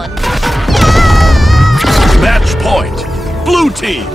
one. Match point. Blue team.